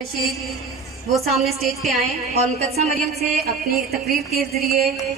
रशीद, वो सामने स्टेज पे आए और मुकदसा मरियम से अपनी तकरीर के ज़रिए,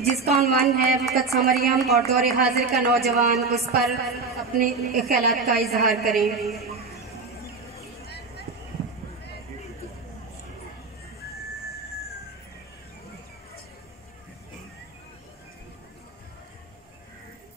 जिसका अनुमान है मुकदसा मरियम और दौरे हाजिर का नौजवान, उस पर अपने ख्याल का इजहार करें।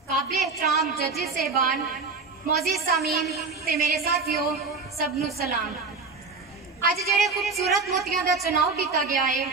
काबिल एहतराम, जजिस एबान मोजी सामीन, ते मेरे साथियों, सबनू सलाम। ਅੱਜ ਜਿਹੜੇ ਖੂਬਸੂਰਤ ਮੋਤੀਆਂ ਦਾ ਚੁਣਾਵ ਕੀਤਾ ਗਿਆ ਹੈ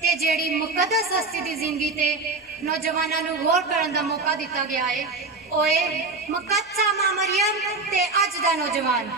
ਤੇ ਜਿਹੜੀ ਮੁਕੱਦਸ ਹਸਤੀ ਦੀ ਜ਼ਿੰਦਗੀ ਤੇ ਨੌਜਵਾਨਾਂ ਨੂੰ ਗੌਰ ਕਰਨ ਦਾ ਮੌਕਾ ਦਿੱਤਾ ਗਿਆ ਹੈ ਓਏ ਮੁਕੱਦਸਾ ਮਾਂ ਮਰੀਮ ਤੇ ਅੱਜ ਦਾ ਨੌਜਵਾਨ।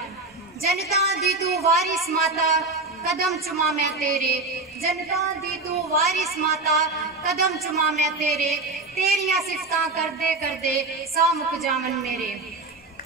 ਜਨਤਾ ਦੀ ਤੂੰ ਵਾਰਿਸ ਮਾਤਾ, ਕਦਮ ਚੁਮਾ ਮੈਂ ਤੇਰੇ। ਜਨਤਾ ਦੀ ਤੂੰ ਵਾਰਿਸ ਮਾਤਾ, ਕਦਮ ਚੁਮਾ ਮੈਂ ਤੇਰੇ। ਤੇਰੀਆਂ ਸਿਫਤਾਂ ਕਰਦੇ ਕਰਦੇ ਸਾਹ ਮੁਕ ਜਾਵਨ ਮੇਰੇ।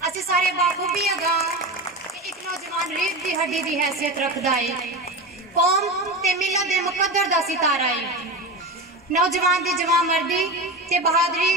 ਅਸੀਂ ਸਾਰੇ ਬਾਖੂਬੀ ਅਗਾ ਕਿ ਨੌਜਵਾਨ ਰੀੜ ਦੀ ਹੱਡੀ ਦੀ ਹੈਸੀਅਤ ਰੱਖਦਾ ਏ ਕੌਮ ਤੇ ਮਿਲਤ ਦੇ ਮੁਕੱਦਰ ਦਾ ਸਿਤਾਰਾ ਏ ਨੌਜਵਾਨ ਦੀ ਜਵਾਨ ਮਰਦੀ ਤੇ ਬਹਾਦਰੀ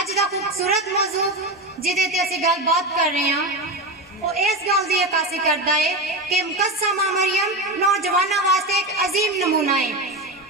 ਅੱਜ ਦਾ ਖੂਬਸੂਰਤ ਮੌਜੂ ਜਿਹਦੇ ਤੇ ਅਸੀਂ ਗੱਲਬਾਤ ਕਰ ਰਹੇ ਹਾਂ ਉਹ ਇਸ ਗੱਲ ਦੀ ਅਕਾਸੀ ਕਰਦਾ ਏ ਕਿ ਮੁਕੱਸਾ ਮਾਂ ਮਰੀਮ ਨੌਜਵਾਨਾਂ ਵਾਸਤੇ ਇੱਕ ਅਜ਼ੀਮ ਨਮੂਨਾ ਏ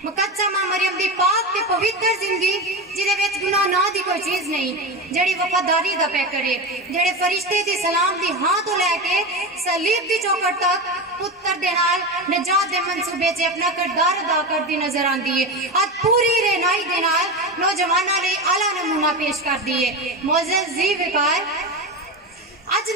ਮੁਕੱਸਾ ਮਾਂ ਮਰੀਮ ਦੀ ਪਾਕ ਤੇ ਪਵਿੱਤਰ ਜ਼ਿੰਦਗੀ ਜਿਹਦੇ ਵਿੱਚ ਗੁਨਾਹ ਨਾ ਦੀ ਕੋਈ ਚੀਜ਼ ਨਹੀਂ ਜਿਹੜੀ ਵਫਾਦਾਰੀ ਦਾ ਪੈਕਰ ਏ ਜਿਹੜੇ ਫਰਿਸ਼ਤੇ ਦੀ ਸਲਾਮ ਦੀ ਹਾਂ ਤੋਂ ਲੈ ਕੇ ਸਲੀਬ ਦੀ ਚੌਕਟ ਤੱਕ ਪੁੱਤਰ ਦੇ ਨਾਲ ਨਜਾਤ ਦੇ ਮਨਸੂਬੇ 'ਚ ਆਪਣਾ ਕਿਰਦਾਰ ਅਦਾ ਕਰਦੀ ਨਜ਼ਰ ਆਂਦੀ ਏ ਅੱਜ ਪੂਰੀ ਰਹਿਨਾਈ ਦੇ ਨਾਲ ਨੌਜਵਾਨਾਂ ਲਈ ਆਲਾ ਨਮੂਨਾ ਪੇਸ਼ ਕਰਦੀ ਏ ਮੌਜ਼ਜ਼ ਜੀ ਵਿਕਾਰ ਅੱਜ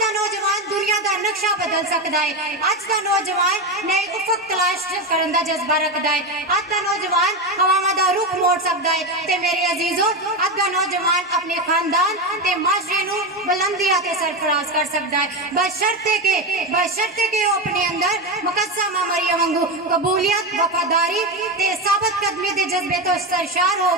ਦਾ ਨੌਜਵਾਨ ਦੁਨੀਆ ਦਾ ਨਕਸ਼ਾ ਬਦਲ ਸਕਦਾ ਹੈ ਅੱਜ ਦਾ ਨੌਜਵਾਨ ਨਏ ਉਫਕ ਤਲਾਸ਼ ਕਰਨ ਦਾ ਜਜ਼ਬਾ ਰੱਖਦਾ ਹੈ ਅੱਜ ਦਾ ਨੌਜਵਾਨ ਹਵਾਵਾਂ ਦਾ ਰੁਖ ਮੋੜ ਸਕਦਾ ਹੈ ਤੇ ਮੇਰੇ ਅਜ਼ੀਜ਼ੋ ਅੱਜ ਦਾ ਨੌਜਵਾਨ ਆਪਣੇ ਖਾਨਦਾਨ ਤੇ ਮਾਸ਼ਰੇ ਨੂੰ ਬੁਲੰਦੀਆਂ ਤੇ ਸਰਫਰਾਜ਼ ਕਰ ਸਕਦਾ ਹੈ ਬਸ਼ਰਤੇ ਕਿ ਬਸ਼ਰਤੇ ਕਿ ਉਹ ਆਪਣੇ ਅੰਦਰ ਮੁਕੱਸਾ ਮਾਂ ਮਰੀਮ ਵਾਂਗੂ ਕਬੂਲੀਅਤ ਵਫਾਦਾਰੀ ਤੇ ਸਾਬਤ ਕਦਮੀ ਦੇ ਜਜ਼ਬੇ ਤੋਂ ਸਰਸ਼ਾਰ ਹੋ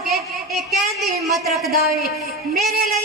ਕੇ ਇਹ ਕਹਿਣ ਦੀ ਹਿੰਮਤ ਰੱਖਦਾ ਹੋਵੇ ਮੇਰੇ ਲਈ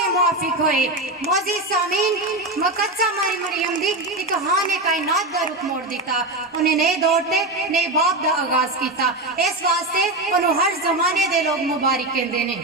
हाँ ने मुआफिक होए मोजी सामीन मकदसा माई मरियम दी एक हाँ ने कायनात दा रुख मोड़ दिता। उन्हें नए दौर ते नए बाप दा आगाज़ कीता। इस वास्ते उन्हें हर जमाने दे लोग मुबारक कहंदे ने।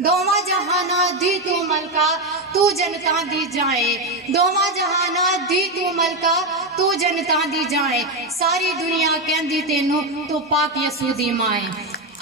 दोवा जहाना दी तू मलका, तू जनता दी जाए। दोवा जहाना दी तू मलका, तू जनता दी जाए। सारी दुनिया कहंदी तेनू, तू पाक यसूदी माए।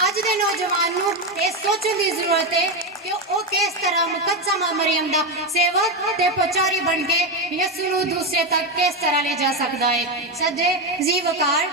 अज दे नौजवान नु ए की ज़रूरत है ਕਿ ਉਹ ਕਿਸ ਤਰ੍ਹਾਂ ਮੁਕੱਦਸਾ ਮਾਂ ਮਰੀਮ ਦਾ ਸੇਵਕ ਤੇ ਪੁਚਾਰੀ ਬਣ ਕੇ ਯਿਸੂ ਨੂੰ ਦੂਸਰੇ ਤੱਕ ਕਿਸ ਤਰ੍ਹਾਂ ਲੈ ਜਾ ਸਕਦਾ ਹੈ ਸਦੇ ਜੀ ਵਕਾਰ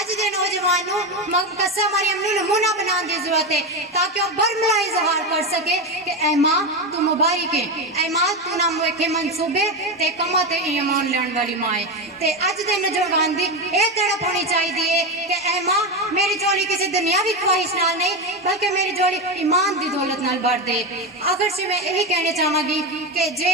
ਅੱਜ ਦੇ ਨੌਜਵਾਨ ਨੂੰ ਮੁਕੱਦਸਾ ਮਰੀਮ ਨੂੰ ਨਮੂਨਾ ਬਣਾਉਣ ਦੀ ਜ਼ਰੂਰਤ ਹੈ ਤਾਂ ਕਿ ਉਹ ਬਰਮਲਾ ਇਜ਼ਹਾਰ ਕਰ ਸਕੇ ਕਿ ਐ ਮਾਂ ਤੂੰ ਮੁਬਾਰਕ ਹੈ ਐ ਮਾਂ ਤੂੰ ਨਾ ਵੇਖੇ ਮਨਸੂਬੇ ਤੇ ਕੰਮਾਂ ਤੇ ਈਮਾਨ ਲੈਣ ਵਾਲੀ ਮਾਂ ਹੈ ਤੇ ਅੱਜ ਦੇ ਨੌਜਵਾਨ ਦੀ ਇਹ ਤੜਪ ਹੋਣੀ ਚਾਹੀਦੀ ਹੈ ਕਿ ਐ ਮਾਂ ਮੇਰੀ ਜੋੜੀ ਕਿਸੇ ਦੁਨਿਆਵੀ ਖਵਾਹਿਸ਼ ਨਾਲ ਨਹੀਂ ਬਲਕਿ ਮੇਰੀ ਜੋੜੀ ਈਮਾਨ ਦੀ ਦੌਲਤ ਨਾਲ ਭਰ ਦੇ ਆਖਰ ਸੇ ਮੈਂ ਇਹ ਕਹਿਣਾ ਚਾਹਾਂਗੀ ਕਿ ਜੇ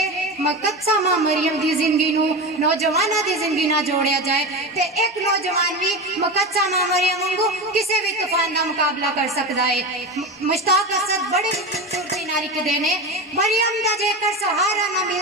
ਮੁਕੱਦਸਾ ਮਾਂ ਮਰੀਮ ਦੀ ਜ਼ਿੰਦਗੀ ਨੂੰ ਨੌਜਵਾਨਾਂ ਦੀ ਜ਼ਿੰਦਗੀ ਨਾਲ ਜੋੜਿਆ ਜਾਏ ਤੇ ਇੱਕ ਨੌਜਵਾਨ ਵੀ ਮੁਕੱਦਸਾ ਮਾਂ ਮਰੀਮ ਵਾਂਗੂ ਕਿਸੇ ਵੀ ਤੂਫਾਨ ਦਾ ਮੁਕਾਬਲਾ ਕਰ ਸਕਦਾ ਹੈ ਮੁਸ਼ਤਾਕ ਅਸਦ ਬੜੇ ਖੂਬਸੂਰਤੀ ਨਾਲ ਲਿਖਦੇ ਨੇ ਮਰੀਮ ਦਾ ਜੇਕਰ ਸਹਾਰਾ ਨਾ ਮਿਲਦਾ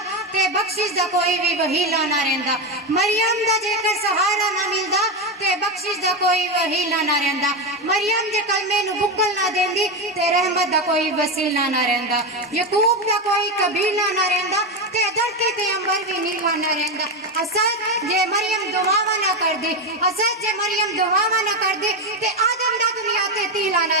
ਤੇ ਬਖਸ਼ਿਸ਼ ਦਾ ਕੋਈ ਵੀ ਵਹੀਲਾ ਨਾ ਰਹਿੰਦਾ ਮਰੀਮ ਦਾ ਜੇਕਰ ਸਹਾਰਾ ਨਾ ਮਿਲਦਾ ਤੇ ਬਖਸ਼ਿਸ਼ ਦਾ ਕੋਈ ਵਹੀਲਾ ਨਾ ਰਹਿੰਦਾ ਮਰੀਮ ਦੇ ਕਲਮੇ ਨੂੰ ਬੁੱਕਲ ਨਾ ਦੇਂਦੀ ਤੇ ਰਹਿਮਤ ਦਾ ਕੋਈ ਵਸੀਲਾ ਨਾ ਰਹਿੰਦਾ ਯਕੂਬ ਦਾ ਕੋਈ ਕਬੀਲਾ ਨਾ ਰਹਿੰਦਾ ਤੇ ਧਰਤੀ ਤੇ ਅੰਬਰ ਵੀ ਨੀਲਾ ਨਾ ਰਹਿੰਦਾ ਅਸਲ ਜੇ ਮਰੀਮ ਦੁਆਵਾਂ ਨਾ ਕਰਦੀ ਅਸਲ ਜੇ ਮਰੀਮ ਦੁਆਵਾਂ ਨਾ ਕਰਦੀ ਤੇ ਆਦਮ ਦਾ ਦੁਨੀਆ ਤੇ ਤੀਲਾ ਨਾ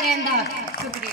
ਰਹਿੰਦਾ